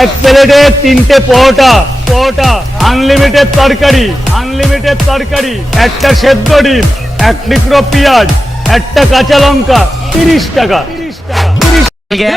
এক প্লেটে তিনটে পরোটা পরোটা আনলিমিটেড তরকারি আনলিমিটেড তরকারি একটা সেদ্ধ ডিম এক টুকরো পেঁয়াজ একটা কাঁচা লঙ্কা তিরিশ টাকা তিরিশ টাকা।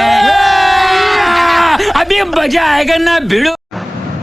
আমি মজা আয়গা না ভিড়ো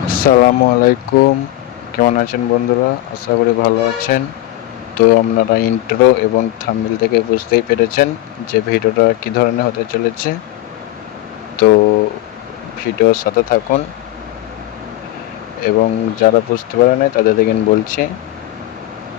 আসসালামু আলাইকুম। কেমন আছেন বন্ধুরা? আশা করি ভালো আছেন। তো আপনারা ইন্ট্রো এবং থাম্বিল থেকে বুঝতেই পেরেছেন যে ভিডিওটা কী ধরনের হতে চলেছে। তো ভিডিওর সাথে থাকুন। এবং যারা বুঝতে পারে নাই, তাদের দেখেন বলছি,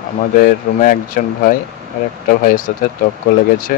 আমাদের রুমে একজন ভাই আর একটা ভাইয়ের সাথে তক্ক লেগেছে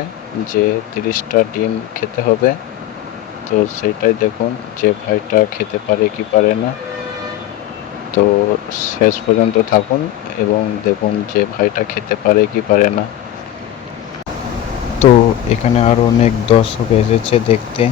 যে তিরিশটা ডিম খেতে হবে। তো সেটাই দেখুন যে ভাইটা খেতে পারে কি পারে না। তো শেষ পর্যন্ত থাকুন এবং দেখুন যে ভাইটা খেতে পারে কি পারে না। তো এখানে আরও অনেক দর্শক এসেছে দেখতে।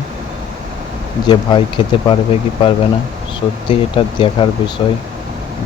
যে ভাই খেতে পারবে কি পারবে না, সত্যি এটা দেখার বিষয়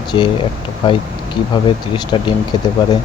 যে একটা ভাই কীভাবে তিরিশটা ডিম খেতে পারে।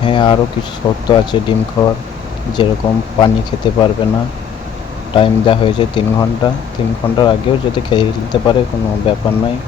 হ্যাঁ আরও কিছু শর্ত আছে ডিম খাওয়ার। যেরকম পানি খেতে পারবে না, টাইম দেওয়া হয়েছে তিন ঘণ্টা। তিন ঘণ্টার আগেও যদি খেয়ে নিতে পারে, কোনো ব্যাপার নয়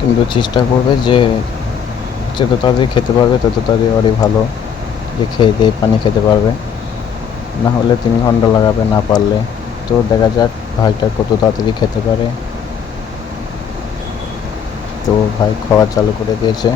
কিন্তু চেষ্টা করবে যে যত তাড়াতাড়ি খেতে পারবে, তত তাড়াতাড়ি ভালো যে খেয়ে দিয়ে পানি খেতে পারবে। না হলে তিন ঘণ্টা লাগাবে না পারলে। তো দেখা যাক ভাইটা কত তাড়াতাড়ি খেতে পারে। তো ভাই খাওয়া চালু করে দিয়েছে।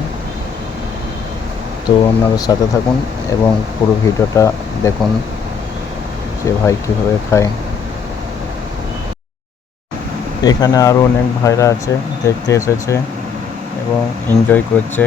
তো আপনারা সাথে থাকুন এবং পুরো ভিডিওটা দেখুন যে ভাই কীভাবে খায়। এখানে আরও অনেক ভাইরা আছে, দেখতে এসেছে এবং এনজয় করছে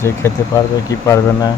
যে খেতে পারবে কি পারবে না।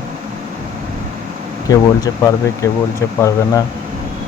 কে বলছে পারবে, কে বলছে পারবে না।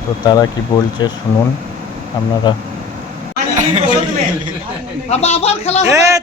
তো তারা কি বলছে শুনুন আপনারা।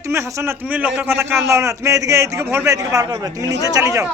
তুমি হাসো না তুমি লোকের কথা কান দাও না। তুমি এদিকে এদিকে ভরবে এদিকে বার করবে। তুমি নিচে চালিয়ে যাও।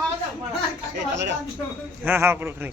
হ্যাঁ হ্যাঁ করো ওখানে।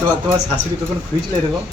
তোমার তোমার শাশুড়ি কখন খুঁজছিল এরকম?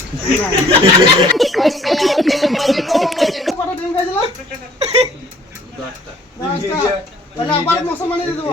তাহলে আবার মুসলমানি দিয়ে দেবো।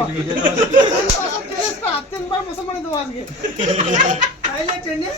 তিনবার মুসলমানি দেবো আজকে। তাইলে ট্রেনে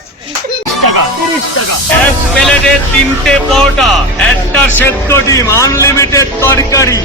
টাকা। তিরিশ টাকা। এক প্লেটে তিনটে পরোটা একটা সেদ্ধ ডিম আনলিমিটেড তরকারি।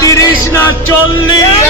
তিরিশ না চল্লিশ?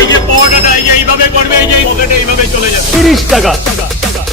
এই যে পরোটাটা এই যে এইভাবে করবে এই যে পকেটে এইভাবে চলে যাবে। তিরিশ টাকা।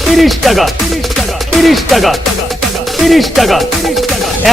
তিরিশ টাকা। তিরিশ টাকা। তিরিশ টাকা।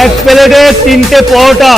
এক প্লেটে তিনটে পরোটা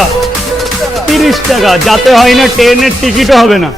তিরিশ টাকা, যাতে হয় না ট্রেনের টিকিটও হবে না।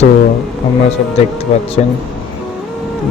তো আমরা সব দেখতে পাচ্ছেন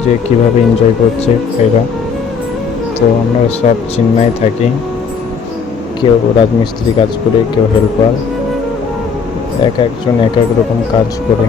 যে কীভাবে এনজয় করছে এরা। তো আমরা সব চেন্নাই থাকি। কেউ রাজমিস্ত্রি কাজ করে, কেউ হেল্পার এক একজন এক এক রকম কাজ করে।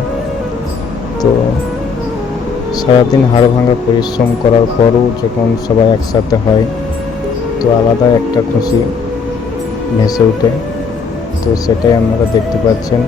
তো সারাদিন হাড় ভাঙা পরিশ্রম করার পরও যখন সবাই একসাথে হয়, তো আলাদা একটা খুশি ভেসে ওঠে। তো সেটাই আপনারা দেখতে পাচ্ছেন।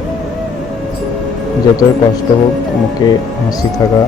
যতই কষ্ট হোক, মুখে হাসি থাকা,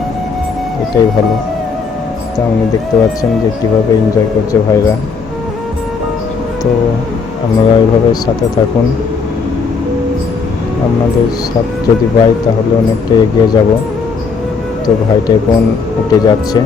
এটাই ভালো। তা আপনি দেখতে পাচ্ছেন যে কীভাবে এনজয় করছে ভাইরা। তো আপনারা এইভাবে সাথে থাকুন। আপনাদের সাথ যদি পাই, তাহলে অনেকটা এগিয়ে যাব। তো ভাইটা এখন উঠে যাচ্ছে।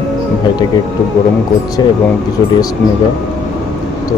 ভাইটাকে একটু গরম করছে এবং কিছু রেস্ট নেবে। তো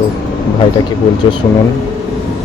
ভাইটা কি বলছে শুনুন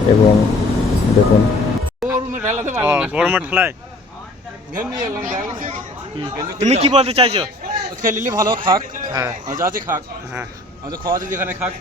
এবং দেখুন। ও গরমের ঠেলায়। তুমি কি বলতে চাইছো? খেলিলি ভালো খাক। হ্যাঁ। আর যা আছে খাক। হ্যাঁ। আমাদের খাওয়াতে যেখানে খাক।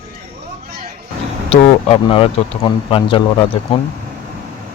তো আপনারা যতক্ষণ পাঞ্জা লড়া দেখুন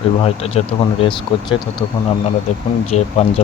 ওই ভাইটা যতক্ষণ রেস করছে ততক্ষণ আপনারা দেখুন যে পাঞ্জা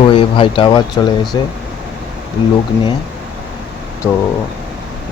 তো এই ভাইটা আবার চলে এসে লোক নিয়ে তো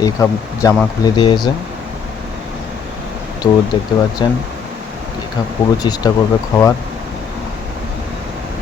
এই খাপ জামা খুলে দিয়েছে তো দেখতে পাচ্ছেন, এই খাপ পুরো চেষ্টা করবে খাওয়ার।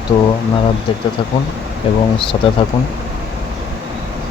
তো আপনারা দেখতে থাকুন এবং সাথে থাকুন।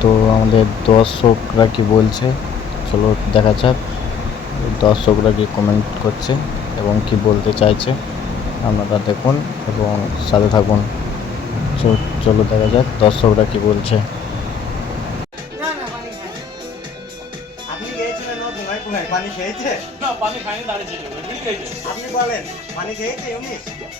তো আমাদের দর্শকরা কি বলছে, চলো দেখা যাক। দর্শকরা কি কমেন্ট করছে এবং কি বলতে চাইছে, আপনারা দেখুন এবং সাথে থাকুন। চ- চলো দেখা যাক দর্শকরা কি বলছে। পানি খেয়েছে? না পানি খাইনি দাঁড়িয়ে আপনি বলেন পানি খেয়েছে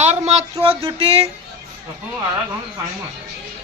আর মাত্র দুটি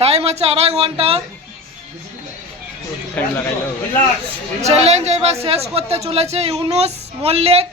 টাইম আছে আড়াই ঘণ্টা। চ্যালেঞ্জ এবার শেষ করতে চলেছে ইউনুস মল্লিক।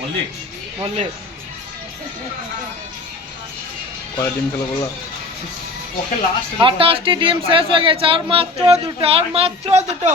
মল্লিক? মল্লিক। কটা ডিম খেলো বলল আঠাশটি ডিম শেষ হয়ে গেছে আর মাত্র দুটো আর মাত্র দুটো।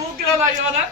মুখ লাগবে না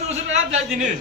দুশো টাকা জিনিস।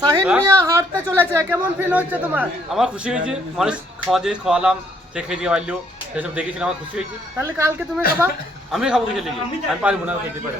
শাহিন মিয়া হাঁটতে চলেছে কেমন ফিল হচ্ছে তোমার? আমার খুশি হয়েছে মানুষ খাওয়া জিনিস খাওয়ালাম সে খেয়ে দিয়ে পারল সেসব দেখেছিলাম আমার খুশি হয়েছে। তাহলে কালকে তুমি খাবা? আমি খাব কিছু লিখে আমি পারব না খেতে পারব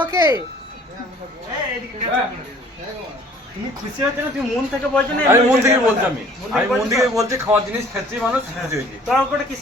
ওকে। তুমি খুশি হচ্ছে না? তুমি মন থেকে বলছো না? আমি মন থেকে বলছি আমি। আমি মন থেকে বলছি খাওয়ার জিনিস খাচ্ছি মানুষ খুশি হয়েছে। তোর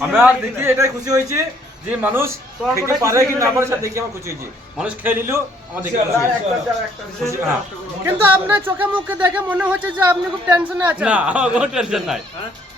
আমি আর দেখি এটাই খুশি হয়েছে যে মানুষ খেতে পারে কি না। পারে সেটা দেখে আমার খুশি হয়েছে। মানুষ খেয়ে নিল আমার দেখে খুশি হয়েছে। হ্যাঁ। কিন্তু আপনার চোখে মুখে দেখে মনে হচ্ছে যে আপনি খুব টেনশনে আছেন। না আমার কোনো টেনশন নাই।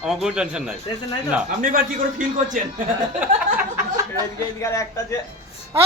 আমার কোনো টেনশন নাই। টেনশন নাই না। আপনি এবার কি করে ফিল করছেন? একটা যে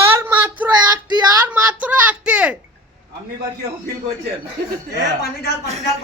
আর মাত্র একটি আর মাত্র একটি। আপনি এবার কীরকম ফিল করছেন? এ পানি ঢাল পানি ঢাল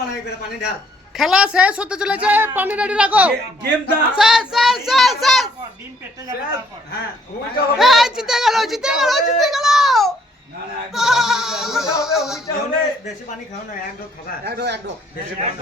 পানি ঢাল খেলা শেষ হতে চলেছে পানি রেডি রাখো। গেম দা শেষ ডিম পেটে যাবে তারপর হ্যাঁ এই জিতে গেল জিতে গেল জিতে গেল ইউনিস, বেশি পানি খাও না এক ডোক খাবা এক ডোক এক ডোক বেশি পানি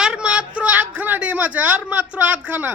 আর মাত্র আধখানা ডিম আছে আর মাত্র আধখানা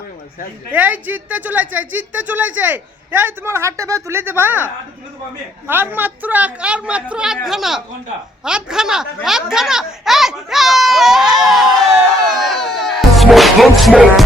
এই জিততে চলেছে জিততে চলেছে এই তোমার হাটে ভাই তুলে দেবা আর মাত্র এক আর মাত্র আধখানা আধখানা আধখানা এই smoke, smoke.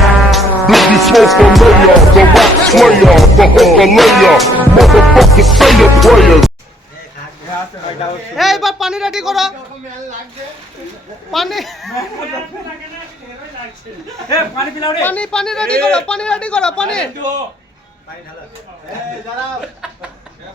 Biggie smoke for mayor, the rock slayer, the hooker layer. Motherfucker, say your prayers. এই এবার পানি রেডি করো। পানি পানি পানি পানি রেডি করো পানি রেডি করো পানি।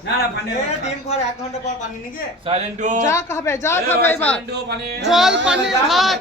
না না পানি ডিম ঘর এক ঘণ্টা পর পানি নিগে। সাইলেন্ট যা খাবে যা খাবে এবার। পানি। জল পানি ভাত।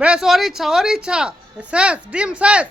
বেশ ওর ইচ্ছা ওর ইচ্ছা। শেষ ডিম শেষ।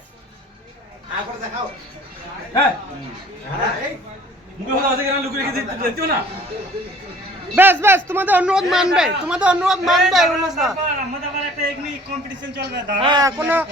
বেশ বেশ তোমাদের অনুরোধ মানবে তোমাদের অনুরোধ মানবে অনুষ্কা আমাদের আবার একটা এগনি কম্পিটিশন চলবে হ্যাঁ, কোনো-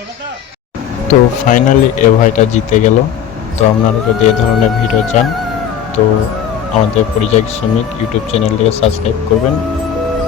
তো। ফাইনালি এ ভাইটা জিতে গেল। তো আপনারা যদি এ ধরনের ভিডিও চান তো আমাদের পরিযায়ী শ্রমিক ইউটিউব চ্যানেলটিকে সাবস্ক্রাইব করবেন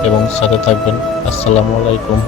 এবং সাথে থাকবেন। আসসালামু আলাইকুম।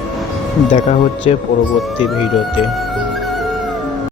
দেখা হচ্ছে পরবর্তী ভিডিওতে